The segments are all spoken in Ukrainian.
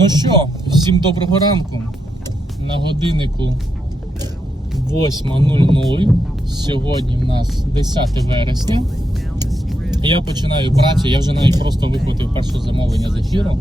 Ну що, всім доброго ранку. На годиннику 8.00. Сьогодні в нас 10 вересня. Я починаю працю, я вже навіть просто вихватив перше замовлення з ефіру.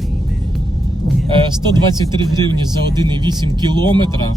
Е, 123 гривні за 1,8 кілометра.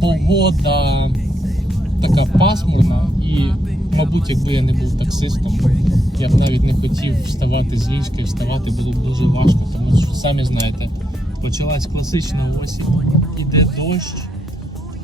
Погода така пасмурна і, мабуть, якби я не був таксистом, я б навіть не хотів вставати з ліжка, і вставати було б дуже важко, тому що самі знаєте, почалась класична осінь, іде дощ,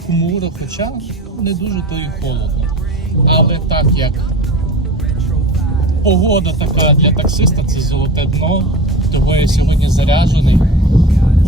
хмуро, хоча не дуже то і холодно. Але так як погода така для таксиста, це золоте дно, того я сьогодні заряджений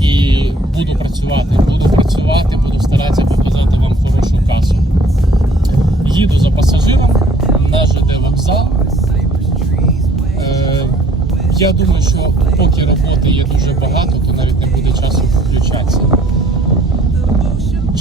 і буду працювати. Буду працювати, буду старатися показати вам хорошу касу. Їду за пасажиром на ЖД вокзал. Е, я думаю, що поки роботи є дуже багато, то навіть не буде часу включатися.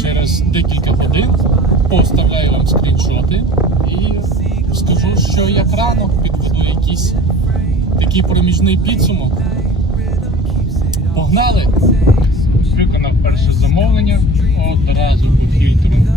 Через декілька годин поставляю вам скріншоти і скажу, що як ранок підведу якийсь такий проміжний підсумок. Погнали! Виконав перше замовлення, одразу по фільтру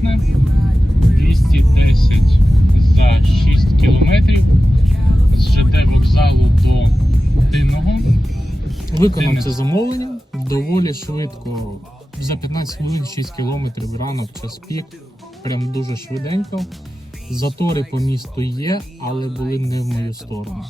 прийшло 210 за 6 кілометрів з ЖД вокзалу до Динного. Виконав це замовлення доволі швидко. За 15 хвилин 6 кілометрів ранок час пік. Прям дуже швиденько. Затори по місту є, але були не в мою сторону.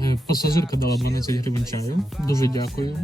Е, Пасажирка дала 12 гривень чаю. Дуже дякую.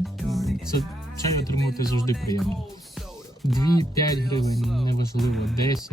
Це чай отримувати завжди приємно. 2-5 гривень, неважливо, 10.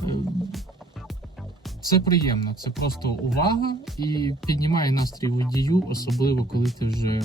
Е, Це приємно, це просто увага і піднімає настрій водію, особливо коли ти вже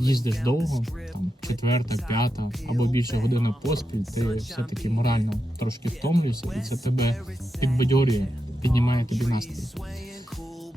їздиш довго, там четверта, п'ята або більше години поспіль, ти все-таки морально трошки втомлюєшся, і це тебе підбадьорює, піднімає тобі настрій.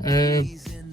Е,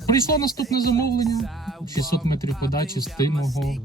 прийшло наступне замовлення: 600 метрів подачі з тимого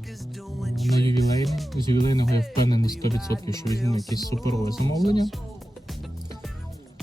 на ювілейний. З ювілейного я впевнений 100%, що візьму якесь суперове замовлення.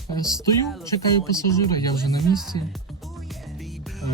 Е, Стою, чекаю пасажира, я вже на місці.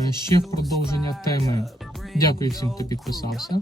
Е, Ще в продовження теми. Дякую всім, хто підписався.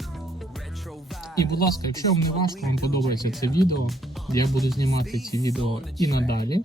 І, будь ласка, якщо вам не важко, вам подобається це відео, я буду знімати ці відео і надалі,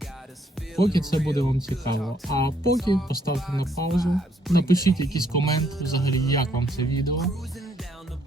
поки це буде вам цікаво. А поки поставте на паузу, напишіть якийсь комент взагалі, як вам це відео.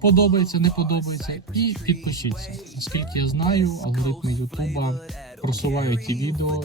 Подобається, не подобається, і підпишіться. Наскільки я знаю, алгоритми Ютуба просувають ті відео,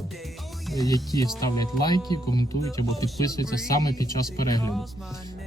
які ставлять лайки, коментують або підписуються саме під час перегляду.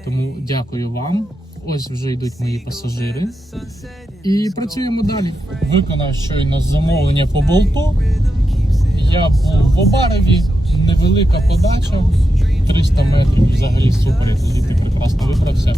Тому дякую вам. Ось вже йдуть мої пасажири. І працюємо далі. Виконав щойно замовлення по болту. Я був в Обареві, невелика подача, 300 метрів, взагалі супер, я звідти прекрасно вибрався.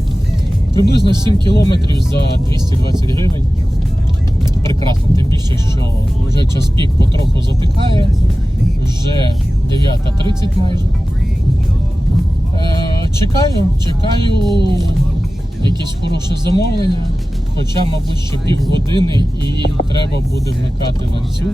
Приблизно 7 кілометрів за 220 гривень. Прекрасно, тим більше, що вже час пік потроху затикає, вже 9.30 майже. Е, чекаю, чекаю якесь хороше замовлення, хоча, мабуть, ще півгодини і треба буде вмикати ланцюг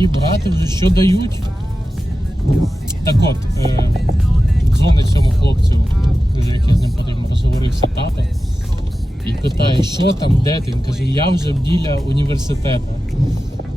і брати вже що дають. Так от, е, дзвонить цьому хлопцю, вже як я з ним потім розговорився тато, і питає, що там, де ти? Він каже, я вже біля університету.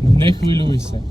Не хвилюйся.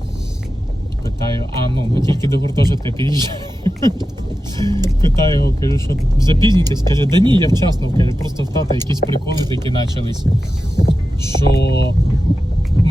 Питаю, а ну, ми тільки до гуртожитка під'їжджаємо. Питаю його, кажу, що запізнітесь. Каже, да ні, я вчасно каже, просто в тата якісь приколи такі почались. Що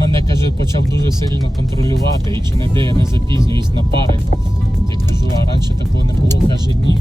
мене каже, почав дуже сильно контролювати, і чи не де я не запізнююсь на пари. Я кажу, а раніше такого не було, каже, ні.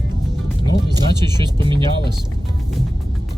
Ну, значить, щось помінялось.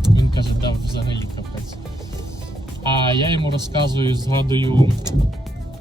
Він каже, да, взагалі капець. А я йому розказую, згадую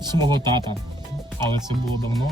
свого тата. Але це було давно.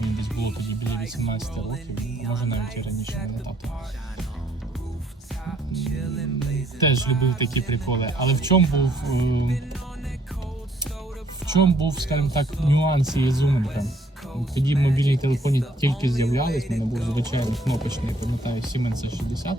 Мені десь було тоді біля 18 років, може навіть і раніше мене тато. Теж любив такі приколи. Але в чому був. е, В чому був, скажімо так, нюанс цієї зуминка? Тоді мобільні телефони тільки з'являлись, в мене був звичайний кнопочний, пам'ятаю, Siemens 60.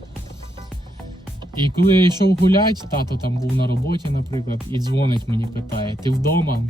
І коли я йшов гулять, тато там був на роботі, наприклад, і дзвонить мені, питає: ти вдома?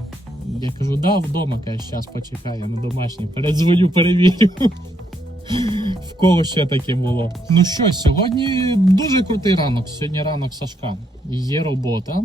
Я кажу, да, вдома, каже, зараз почекай, я на домашній, передзвоню, перевірю. В кого ще таке було? Ну що, сьогодні дуже крутий ранок. Сьогодні ранок Сашка. Є робота.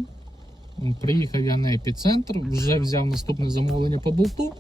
Приїхав я на епіцентр, вже взяв наступне замовлення по болту.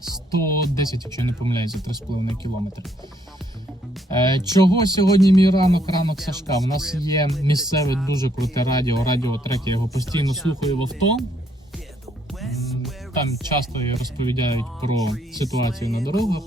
110, якщо не помиляюся, 3,5 кілометри. Е, Чого сьогодні мій ранок, ранок Сашка? У нас є місцеве дуже круте радіо, радіотрек, я його постійно слухаю в авто. Там часто розповідають про ситуацію на дорогах.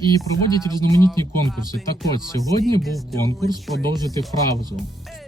І проводять різноманітні конкурси. Так от, сьогодні був конкурс продовжити фразу.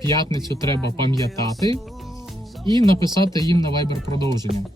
П'ятницю треба пам'ятати і написати їм на Viber продовження.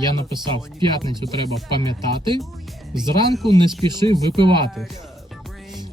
Я написав: в п'ятницю треба пам'ятати, зранку не спіши випивати.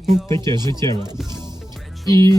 Ну, таке життєве. І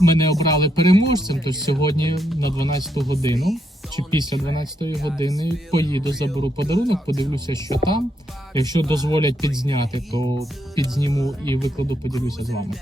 мене обрали переможцем, тож сьогодні на 12 годину чи після 12 години поїду, заберу подарунок, подивлюся, що там. Якщо дозволять підзняти, то підзніму і викладу, поділюся з вами.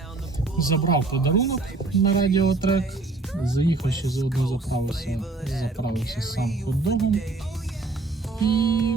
Забрав подарунок на радіотрек, заїхав ще заодно заправився, заправився сам хот-догом. І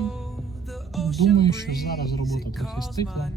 думаю, що зараз робота трохи стикла.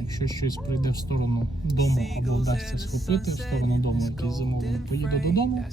Якщо щось прийде в сторону дому або вдасться схопити в сторону дому, який замовлено, поїду додому,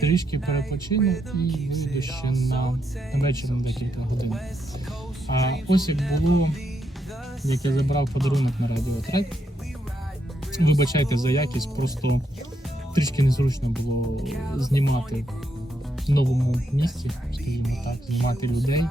трішки перепочину і вийду ще на вечір на декілька годин. А ось як було, як я забрав подарунок на радіотрек. Вибачайте за якість, просто трішки незручно було знімати в новому місті, скажімо так, знімати людей.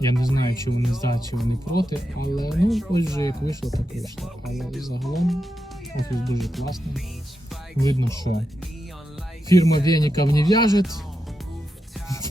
Я не знаю, чи вони за, чи вони проти, але ну ось же як вийшло, так вийшло. Але загалом офіс дуже класний. Видно, що фірма Веніков не в'яжет.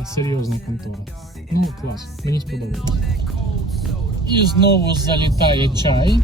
А серйозна контора. Ну, клас, мені сподобалось. І знову залітає чай.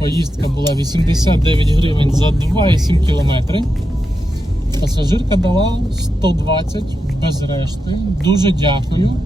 Поїздка була 89 гривень за 2,7 кілометри. Пасажирка дала 120 без решти. Дуже дякую.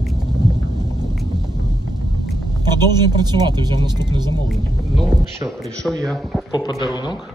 Продовжую працювати, взяв наступне замовлення. Ну що, прийшов я по подарунок.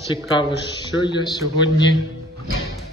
Цікаво, що я сьогодні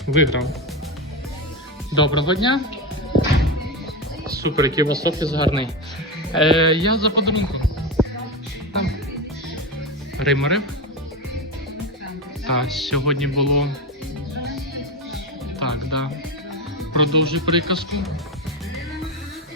виграв. Доброго дня. Супер, який офіс гарний. Е, я за подарунком. Римери. Так, сьогодні було. Так, да. Продовжуй приказку.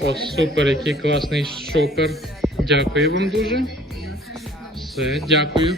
О, супер, який класний шопер. Дякую вам дуже. Все, дякую.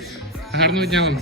Гарного дня вам.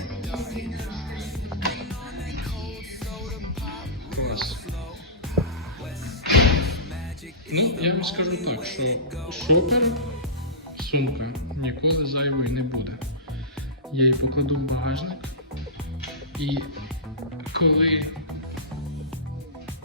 Клас. Ну, я вам скажу так, що шопер, сумка ніколи зайвої не буде. Я її покладу в багажник. І коли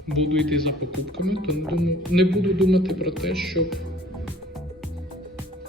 буду йти за покупками, то не, думаю, не буду думати про те, щоб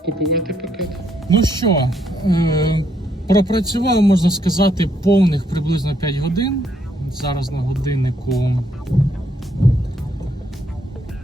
купувати пакет. Ну що, е, пропрацював, можна сказати, повних приблизно 5 годин. Зараз на годиннику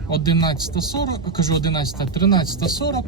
11.40, кажу 11, 13.40.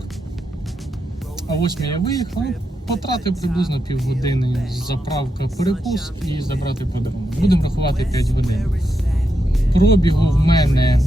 О 8 я виїхав, потратив приблизно півгодини заправка перекус і забрати подарунок. Будемо рахувати 5 годин. Пробігу в мене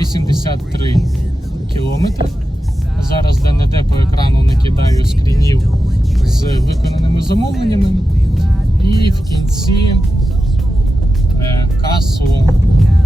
83 кілометри. Зараз де-не-де по екрану накидаю скрінів з виконаними замовленнями. І в кінці е, касу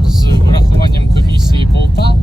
з врахуванням комісії болта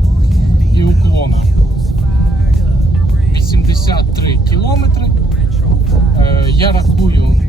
і уклона. 83 кілометри. Е, я рахую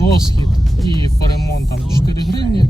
розхід і по ремонтам 4 гривні.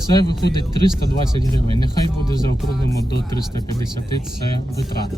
Це виходить 320 гривень. Нехай буде заокруглимо до 350 це витрати.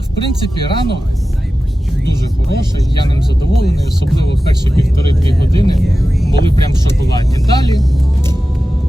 В принципі, ранок дуже хороший, я ним задоволений, особливо перші півтори-дві години були прям шоколадні. Далі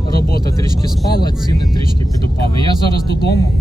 робота трішки спала, ціни трішки підупали. Я зараз додому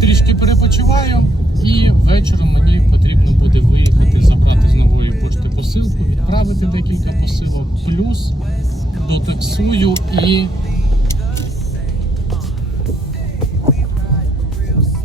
трішки перепочиваю і вечором мені потрібно буде виїхати, забрати з нової пошти посилку, відправити декілька посилок, плюс дотаксую і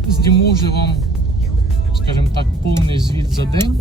зніму вже вам, скажімо так, повний звіт за день.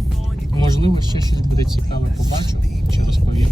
Можливо, ще щось буде цікаве побачу чи розповім.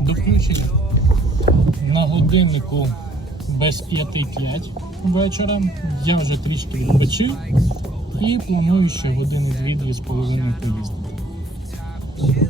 До включення. На годиннику без 5-5 вечора. Я вже трішки відпочив і планую ще години дві-дві з половиною поїздити.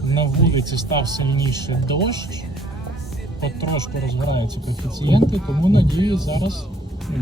На вулиці став сильніше дощ, потрошку розгораються коефіцієнти, тому надію зараз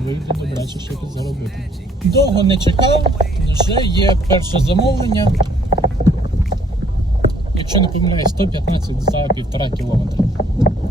вийде добряче ще підзаробити. Довго не чекав, вже є перше замовлення. Якщо не помиляюсь, 115 за півтора кілометра.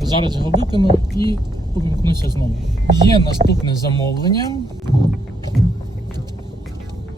Зараз його виконую і увімкнуся знову. Є наступне замовлення.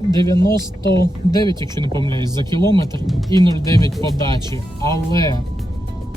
99, якщо не помиляюсь, за кілометр і 0,9 подачі. Але,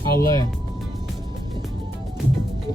але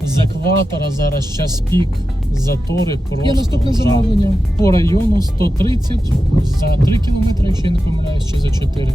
з екватора зараз час пік, затори просто. Є наступне жах. замовлення по району 130 за 3 кілометри, якщо я не помиляюсь, чи за 4.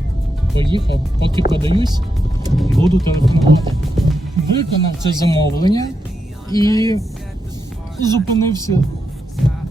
Поїхав, поки подаюсь, буду телефонувати. Виконав це замовлення і зупинився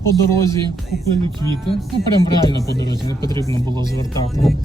по дорозі, купили квіти. Ну прям реально по дорозі, не потрібно було звертати.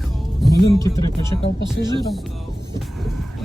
Хвилинки три почекав пасажира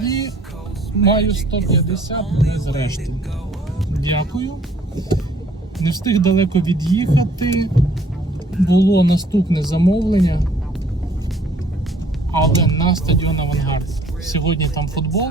і маю 150 без решти. Дякую. Не встиг далеко від'їхати. Було наступне замовлення, але на стадіон Авангард. Сьогодні там футбол.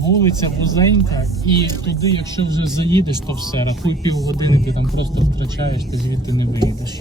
Вулиця вузенька, і туди, якщо вже заїдеш, то все, рахуй півгодини, ти там просто втрачаєш, ти звідти не виїдеш.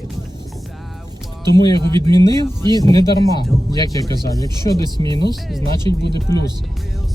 Тому я його відмінив і не дарма, як я казав, якщо десь мінус, значить буде плюс.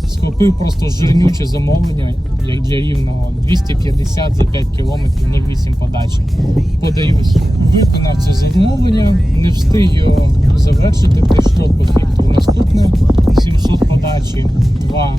Схопив просто жирнюче замовлення, як для рівного 250 за 5 кілометрів, 0,8 подачі. Подаюсь. Виконав це замовлення, не встиг його завершити, прийшло по фікту наступне 700 подачі, 2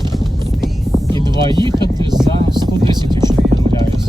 і 2 їхати за 110, якщо не помиляюсь.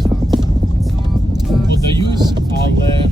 Подаюсь, але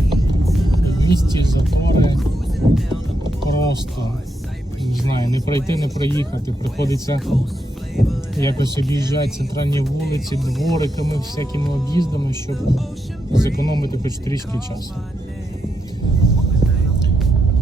в місті затори просто не знаю, не пройти, не проїхати. Приходиться якось об'їжджати центральні вулиці, двориками, всякими об'їздами, щоб зекономити хоч трішки часу.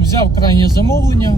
Взяв крайнє замовлення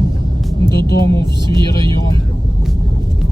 додому в свій район.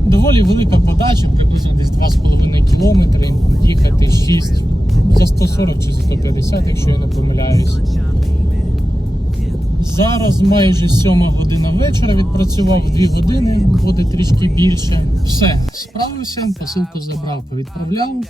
Доволі велика подача, приблизно десь 2,5 кілометри, їхати 6 за 140 чи за 150, якщо я не помиляюсь. Зараз майже 7 година вечора відпрацював 2 години, буде трішки більше. Все, справився, посилку забрав, повідправляв.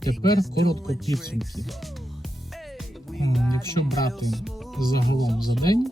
Тепер коротко підсумки. Якщо брати загалом за день,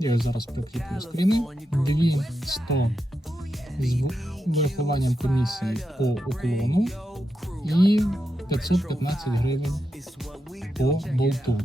я зараз прикріплю скріни, 200 з в- врахуванням комісії по уклону і 515 гривень по болту.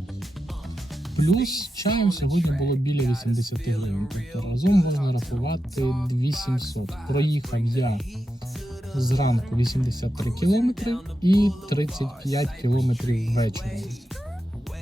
Плюс чаєм сьогодні було біля 80 гривень. Тобто разом можна рахувати 2700. Проїхав я зранку 83 кілометри і 35 кілометрів ввечері.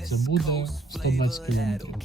Це буде 120 кілометрів.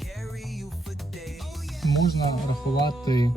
Можна рахувати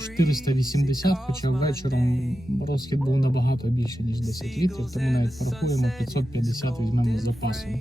480, хоча вечором розхід був набагато більше, ніж 10 літрів, тому навіть порахуємо 550 візьмемо з запасом.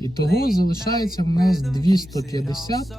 І того залишається в нас 250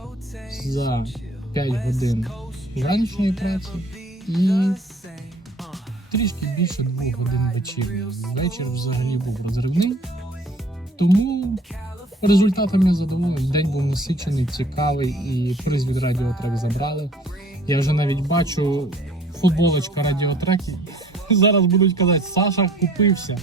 за 5 годин ранішньої праці і трішки більше 2 годин вечірньої. Вечір взагалі був розривний. Тому результатом я задоволений. День був насичений, цікавий і приз від радіотрек забрали. Я вже навіть бачу футболочка радіотреки. Зараз будуть казати, Саша купився.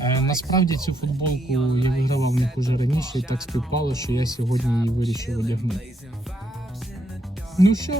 Е, Насправді цю футболку я вигравав в них уже раніше, і так співпало, що я сьогодні її вирішив одягнути. Ну що,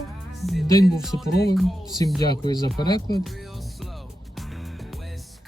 день був суперовим. Всім дякую за переклад.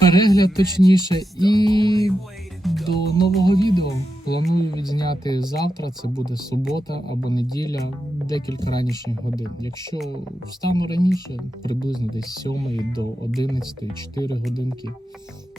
Перегляд точніше, і до нового відео. Планую відзняти завтра. Це буде субота або неділя, декілька ранішніх годин. Якщо встану раніше, приблизно десь з 7 до 11, 4 годинки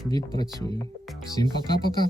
відпрацюю. Всім пока-пока.